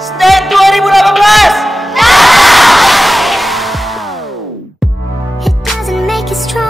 State 2018. No! It doesn't make strong.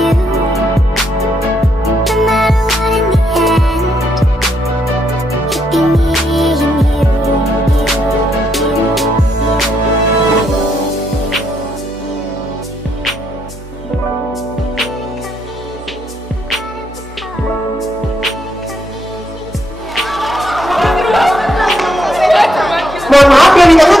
mohon maaf yang di dalam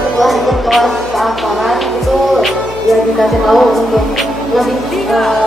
setelah ikut kelas keakoran itu ya dikasih tahu untuk lebih eh,